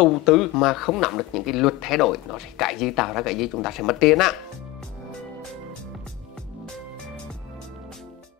đầu tư mà không nắm được những cái luật thay đổi, nó sẽ cái gì, tạo ra cái gì, chúng ta sẽ mất tiền á.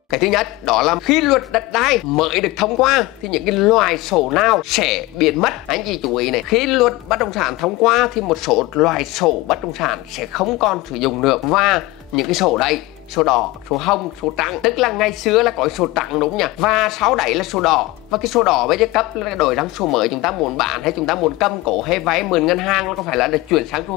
Cái thứ nhất, đó là khi luật đất đai mới được thông qua, thì những cái loại sổ nào sẽ biến mất. Anh chị chú ý này, khi luật bất động sản thông qua, thì một số loại sổ bất động sản sẽ không còn sử dụng được. Và những cái sổ đấy số đỏ, số hồng số trắng. Tức là ngày xưa là có số trắng đúng nhỉ? Và sau đấy là số đỏ. Và cái số đỏ bây giờ cấp là đổi sang số mới, chúng ta muốn bán hay chúng ta muốn cầm cổ hay vay mượn ngân hàng nó có phải là để chuyển sang số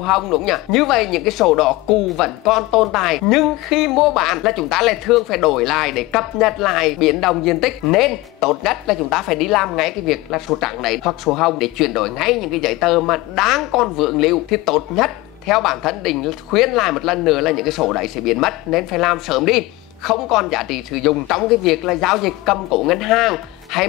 hồng đúng nhỉ? Như vậy những cái sổ đỏ cũ vẫn còn tồn tại. Nhưng khi mua bán là chúng ta lại thường phải đổi lại để cập nhật lại biến động diện tích. Nên tốt nhất là chúng ta phải đi làm ngay cái việc là sổ trắng này hoặc số hồng để chuyển đổi ngay những cái giấy tờ mà đang còn vượng lưu thì tốt nhất theo bản thân định khuyên lại một lần nữa là những cái sổ đấy sẽ biến mất, nên phải làm sớm đi. Không còn giá trị sử dụng trong cái việc là giao dịch cầm cố ngân hàng hay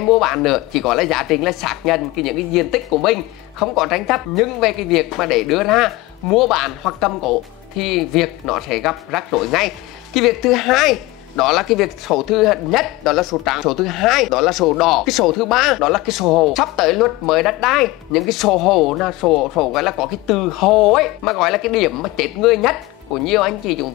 mua bán nữa, chỉ có là giá trị là xác nhận cái những cái diện tích của mình. Không có tranh chấp, nhưng về cái việc mà để đưa ra mua bán hoặc cầm cố thì việc nó sẽ gặp rắc rối ngay. Cái việc thứ hai đó là cái việc sổ thứ nhất, đó là sổ trắng. Sổ thứ hai, đó là sổ đỏ. Cái sổ thứ ba, đó là cái sổ hồ. Sắp tới luật mới đất đai. Những cái sổ hồ là sổ sổ gọi là có cái từ hồ ấy, mà gọi là cái điểm mà chết người nhất của nhiều anh chị chúng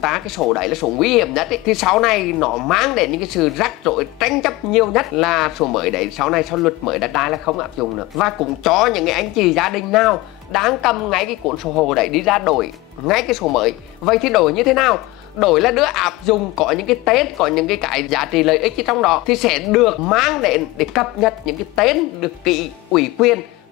ta. Cái sổ đấy là sổ nguy hiểm nhất ấy. thì sau này nó mang đến những cái sự rắc rối, tranh chấp nhiều nhất là sổ mới đấy. Sau này sau luật mới đất đai là không áp dụng nữa. Và cũng cho những cái anh chị gia đình nào đang cầm ngay cái cuốn sổ hồ đấy đi ra đổi ngay cái sổ mới. Vậy thì đổi như thế nào? Đổi là đứa áp dụng, có những cái tên có những cái cái giá trị lợi ích trong đó, thì sẽ được mang đến để cập nhật những cái tên được kỹ ủy quyền,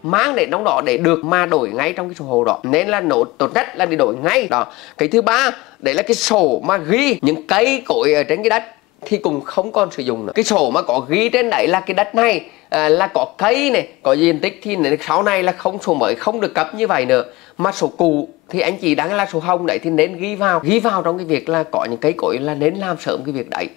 mang đến trong đó để được mà đổi ngay trong cái sổ hồ đó. Nên là nốt tốt nhất là đi đổi ngay. Đó. Cái thứ ba, đấy là cái sổ mà ghi những cây cối ở trên cái đất thì cũng không còn sử dụng nữa. Cái sổ mà có ghi trên đấy là cái đất này à, là có cây này có diện tích thì sau này là không số mới không được cấp như vậy nữa. Mà sổ cũ thì anh chị đang là sổ hồng đấy thì nên ghi vào ghi vào trong cái việc là có những cây cối là nên làm sớm cái việc đấy.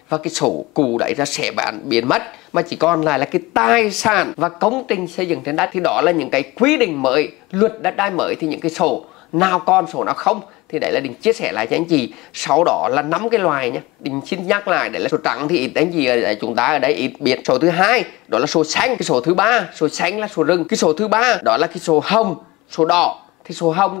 Và cái sổ cũ đấy ra sẽ bán biến mất mà chỉ còn lại là cái tài sản và công trình xây dựng trên đất. Thì đó là những cái quy định mới luật đất đai mới thì những cái sổ nào còn sổ nào không thì đấy là định chia sẻ lại cho anh chị. Sau đó là năm cái loài nhé định xin nhắc lại, đấy là số trắng thì ít anh chị ở chúng ta ở đây ít biết. Số thứ hai, đó là số xanh. Cái số thứ ba, số xanh là số rừng. Cái số thứ ba, đó là cái số hồng, số đỏ. Thì số hồng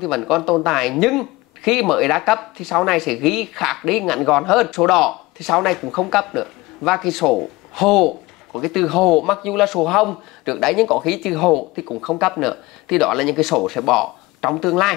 thì vẫn còn tồn tại, nhưng khi mới đã cấp thì sau này sẽ ghi khác đi, ngắn gọn hơn. Số đỏ thì sau này cũng không cấp nữa. Và cái sổ hồ có cái từ hồ mặc dù là sổ hồng, trước đấy nhưng có khi từ hồ thì cũng không cấp nữa. Thì đó là những cái sổ sẽ bỏ trong tương lai.